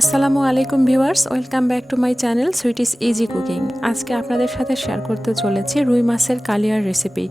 আসসালামু আলাইকুম viewers, welcome back to my channel Sweet is Easy Cooking. আজকে আপনাদের সাথে শেয়ার করতে চলেছি রুই মাছের কালিয়ার রেসিপি।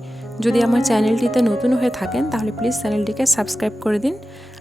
যদি আমার চ্যানেলটিতে নতুন হয়ে থাকেন, তাহলে প্লিজ চ্যানেলটিকে সাবস্ক্রাইব করে দিন।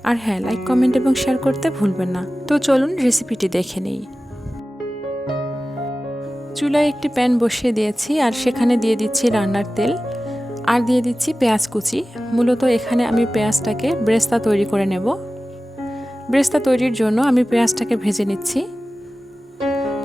আর হ্যাঁ লাইক, কমেন্ট এবং শেয়ার করতে ভুলবেন না। তো চলুন রেসিপিটি দেখে নেই। চুলায় একটি প্যান বসিয়ে দিয়েছি আর সেখানে দিয়ে দিচ্ছি রান্নার তেল। আর দিয়ে দিচ্ছি পেঁয়াজ কুচি। মূলত এখানে আমি পেঁয়াজটাকে ব্রেস্তা তৈরি করে নেব। ব্রেস্তা তৈরির জন্য আমি পেঁয়াজটাকে ভেজে নিচ্ছি।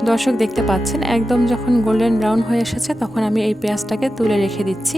দর্শক দেখতে পাচ্ছেন, একদম যখন গোল্ডেন ব্রাউন হয়ে এসেছে, তখন আমি এই পেঁয়াজটাকে তুলে রেখে দিচ্ছি।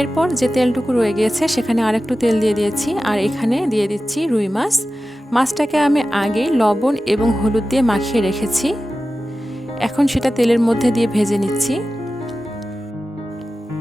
এরপর যে তেলটুকু রয়ে গিয়েছে, সেখানে আরেকটু তেল দিয়ে দিয়েছি, আর এখানে দিয়ে দিচ্ছি রুই মাছ। মাছটাকে আমি আগেই লবণ এবং হলুদ দিয়ে মাখিয়ে রেখেছি। এখন সেটা তেলের মধ্যে দিয়ে ভেজে নিচ্ছি।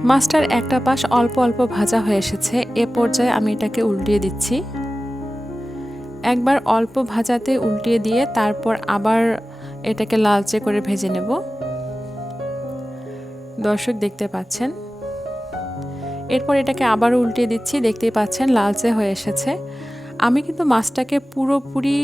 মাছটার একটা পাশ অল্প অল্প ভাজা হয়ে এসেছে, এ পর্যায়ে আমি এটাকে উল্টিয়ে দিচ্ছি। একবার অল্প ভাজাতে উল্টিয়ে দিয়ে তারপর আবার এটাকে লালচে করে ভেজে নেব। দর্শক দেখতে পাচ্ছেন? এরপর এটাকে আবারও উল্টিয়ে দিচ্ছি, দেখতেই পাচ্ছেন লালচে হয়ে এসেছে। আমি কিন্তু মাছটাকে পুরোপুরি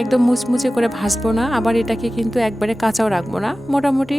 একদম মুচমুচে করে ভাজবো না, আবার এটাকে কিন্তু একবারে কাঁচাও রাখব না। মোটামুটি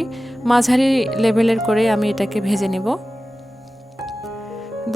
মাঝারি লেভেলের করে আমি এটাকে ভেজে নেব।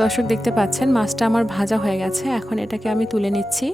দর্শক দেখতে পাচ্ছেন, মাছটা আমার ভাজা হয়ে গেছে, এখন এটাকে আমি তুলে নিচ্ছি।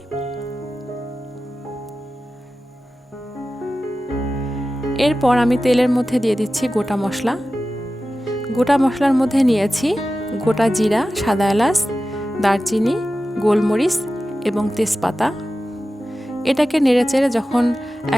এরপর আমি তেলের মধ্যে দিয়ে দিচ্ছি গোটা মশলা। গোটা মশলার মধ্যে নিয়েছি গোটা জিরা, সাদা এলাচ, দারচিনি, গোলমরিচ এবং তেজপাতা। এটাকে নেড়েচেড়ে যখন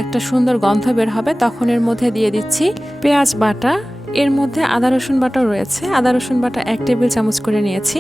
একটা সুন্দর গন্ধ বের হবে, তখন এর মধ্যে দিয়ে দিচ্ছি পেঁয়াজ বাটা এর মধ্যে আদা, রসুন বাটা রয়েছে। আদা, রসুন বাটা এক টেবিল চামচ করে নিয়েছি।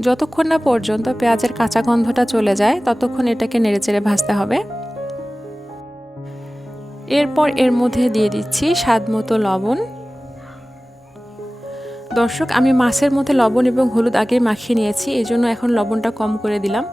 যতক্ষণ না পর্যন্ত পেঁয়াজের কাঁচা গন্ধটা চলে যায়, ততক্ষণ এটাকে নেড়েচেড়ে ভাজতে হবে। এরপর এর মধ্যে দিয়ে দিচ্ছি স্বাদ মতো লবণ। দর্শক, আমি মাছের মধ্যে লবণ এবং হলুদ আগে মাখিয়ে নিয়েছি এই জন্য এখন লবণটা কম করে দিলাম।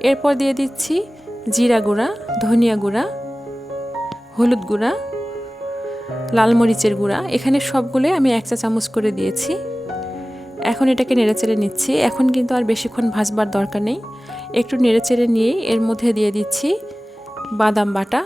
এরপর দিয়ে দিচ্ছি জিরা গুঁড়া, ধনিয়া গুঁড়া, হলুদ গুঁড়া লাল মরিচের গুঁড়া। এখানে সবগুলো আমি এক চা চামচ করে দিয়েছি। এখন এটাকে নেড়েচেড়ে নিচ্ছি। এখন কিন্তু আর বেশিক্ষণ ভাজবার দরকার নেই। একটু নেড়েচেড়ে নিয়েই এর মধ্যে দিয়ে দিচ্ছি বাদাম বাটা।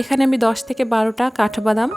এখানে আমি দশ থেকে বারোটা কাঠবাদাম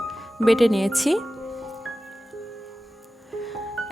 বেটে নিয়েছি।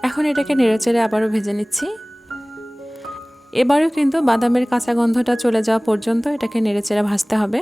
এখন এটাকে নেড়েচেড়ে আবারও ভেজে নিচ্ছি। এবারেও কিন্তু বাদামের কাঁচা গন্ধটা চলে যাওয়া পর্যন্ত এটাকে নেড়েচেড়ে ভাজতে হবে।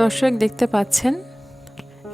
দর্শক দেখতে পাচ্ছেন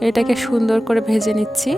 এটাকে সুন্দর করে ভেজে নিচ্ছি।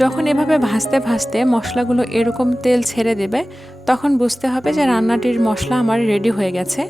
যখন এভাবে ভাজতে ভাজতে মশলাগুলো এরকম তেল ছেড়ে দেবে, তখন বুঝতে হবে যে রান্নাটির মশলা আমার রেডি হয়ে গেছে।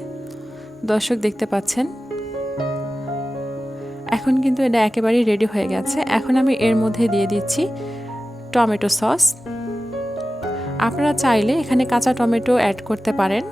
দর্শক দেখতে পাচ্ছেন? এখন কিন্তু এটা একেবারেই রেডি হয়ে গেছে। এখন আমি এর মধ্যে দিয়ে দিচ্ছি টমেটো সস। আপনারা চাইলে এখানে কাঁচা টমেটো অ্যাড করতে পারেন।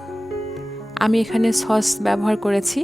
আমি এখানে সস ব্যবহার করেছি।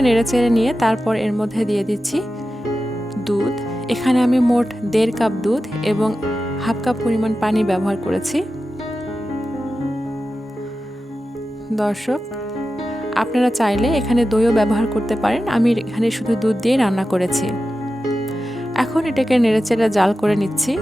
এখন এটাকে নেড়ে চেড়ে নিয়ে তারপর এর মধ্যে দিয়ে দিচ্ছি দুধ। এখানে আমি মোট দেড় কাপ দুধ এবং হাফ কাপ পরিমাণ পানি ব্যবহার করেছি। দর্শক, আপনারা চাইলে এখানে দইও ব্যবহার করতে পারেন। আমি এখানে শুধু দুধ দিয়ে রান্না করেছি। এখন এটাকে নেড়েচেড়ে জাল করে নিচ্ছি।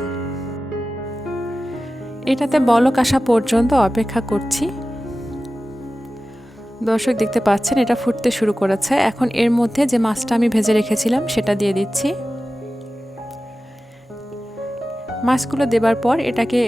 এটাতে বলক আসা পর্যন্ত অপেক্ষা করছি। দর্শক দেখতে পাচ্ছেন, এটা ফুটতে শুরু করেছে। এখন এর মধ্যে যে মাছটা আমি ভেজে রেখেছিলাম, সেটা দিয়ে দিচ্ছি। মাছগুলো দেবার পর এটাকে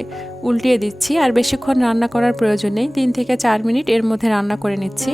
উল্টিয়ে দিচ্ছি, আর বেশিক্ষণ রান্না করার প্রয়োজন নেই। তিন থেকে চার মিনিট এর মধ্যে রান্না করে নিচ্ছি।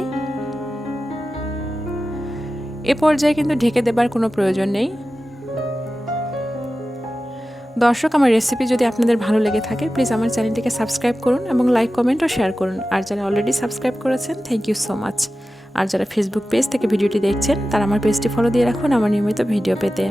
এ পর্যায়ে কিন্তু ঢেকে দেবার কোনো প্রয়োজন নেই। দর্শক, আমার রেসিপি যদি আপনাদের ভালো লেগে থাকে প্লিজ আমার চ্যানেলটিকে সাবস্ক্রাইব করুন এবং লাইক কমেন্ট ও শেয়ার করুন। আর যারা অলরেডি সাবস্ক্রাইব করেছেন থ্যাংক ইউ সো মাচ আর যারা ফেসবুক পেজ থেকে ভিডিওটি দেখছেন, তারা আমার পেজটি ফলো দিয়ে রাখুন আমার নিয়মিত ভিডিও পেতে।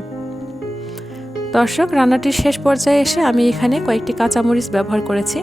দর্শক, রান্নাটির শেষ পর্যায়ে এসে আমি এখানে কয়েকটি কাঁচামরিচ ব্যবহার করেছি।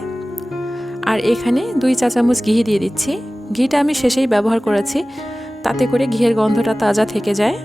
আর এখানে দুই চা চামচ ঘি দিয়ে দিচ্ছি। ঘিটা আমি শেষেই ব্যবহার করেছি। তাতে করে ঘিয়ের গন্ধটা তাজা থেকে যায়।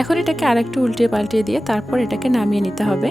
এখন এটাকে আরেকটু উল্টে পাল্টিয়ে দিয়ে তারপর এটাকে নামিয়ে নিতে হবে।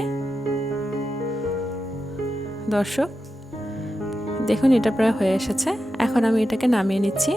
দর্শক, দেখুন এটা প্রায় হয়ে এসেছে। এখন আমি এটাকে নামিয়ে নিচ্ছি।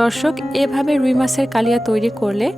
দর্শক, এভাবে রুই মাছের কালিয়া তৈরি করলে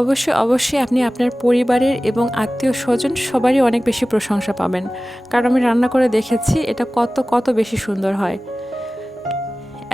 অবশ্যই অবশ্যই আপনি আপনার পরিবারের এবং আত্মীয় স্বজন সবারই অনেক বেশি প্রশংসা পাবেন। কারণ আমি রান্না করে দেখেছি, এটা কত কত বেশি সুন্দর হয়।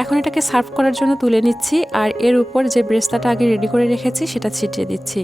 এখন এটাকে সার্ভ করার জন্য তুলে নিচ্ছি আর এর উপর যে ব্রেস্তাটা আগে রেডি করে রেখেছি সেটা ছিটিয়ে দিচ্ছি।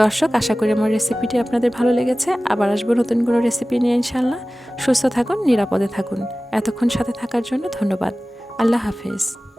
দর্শক, আশা করি আমার রেসিপিটি আপনাদের ভালো লেগেছে। আবার আসব নতুন কোনো রেসিপি নিয়ে ইনশাল্লাহ সুস্থ থাকুন, নিরাপদে থাকুন। এতক্ষণ সাথে থাকার জন্য ধন্যবাদ। আল্লাহ হাফেজ।